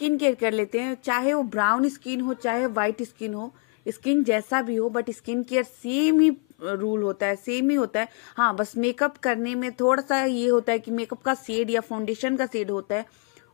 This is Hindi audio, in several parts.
स्किन केयर कर लेते हैं, चाहे वो ब्राउन स्किन हो, चाहे व्हाइट स्किन हो, स्किन जैसा भी हो बट स्किन केयर सेम ही रूल होता है सेम ही होता है। हाँ बस मेकअप करने में थोड़ा सा ये होता है कि मेकअप का शेड या फाउंडेशन का शेड होता है,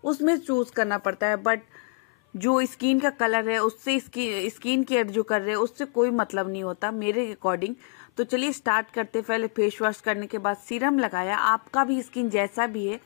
उसमें चूज़ करना पड़ता है बट जो स्किन का कलर है, उससे स्किन स्किन केयर जो कर रहे हैं, उससे कोई मतलब नहीं होता, मेरे अकॉर्डिंग तो चलिए स्टार्ट करते पहले फेस वॉश करने के बाद सीरम लगाया। आपका भी स्किन जैसा भी है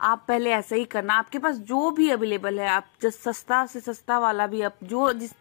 आप पहले ऐसा ही करना। आपके पास जो भी अवेलेबल है, आप जब सस्ता से सस्ता वाला भी आप जो जिस,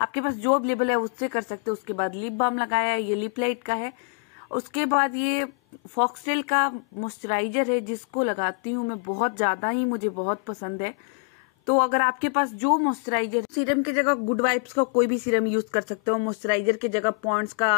आपके पास जो अवेलेबल है, उससे कर सकते हो। उसके बाद लिप बाम लगाया है, ये लिप लाइट का है। उसके बाद ये फॉक्सटेल का मॉइस्चराइजर है, जिसको लगाती हूँ मैं। बहुत ज़्यादा ही मुझे बहुत पसंद है। तो अगर आपके पास जो मॉइस्चराइजर सीरम की जगह गुड वाइप्स का कोई भी सीरम यूज़ कर सकते हो मॉइस्चराइजर की जगह पॉन्ड्स का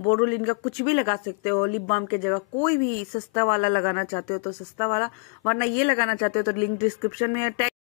बोरोलिन का कुछ भी लगा सकते हो लिप बाम की जगह कोई भी सस्ता वाला लगाना चाहते हो तो सस्ता वाला, वरना ये लगाना चाहते हो तो लिंक डिस्क्रिप्शन में टैग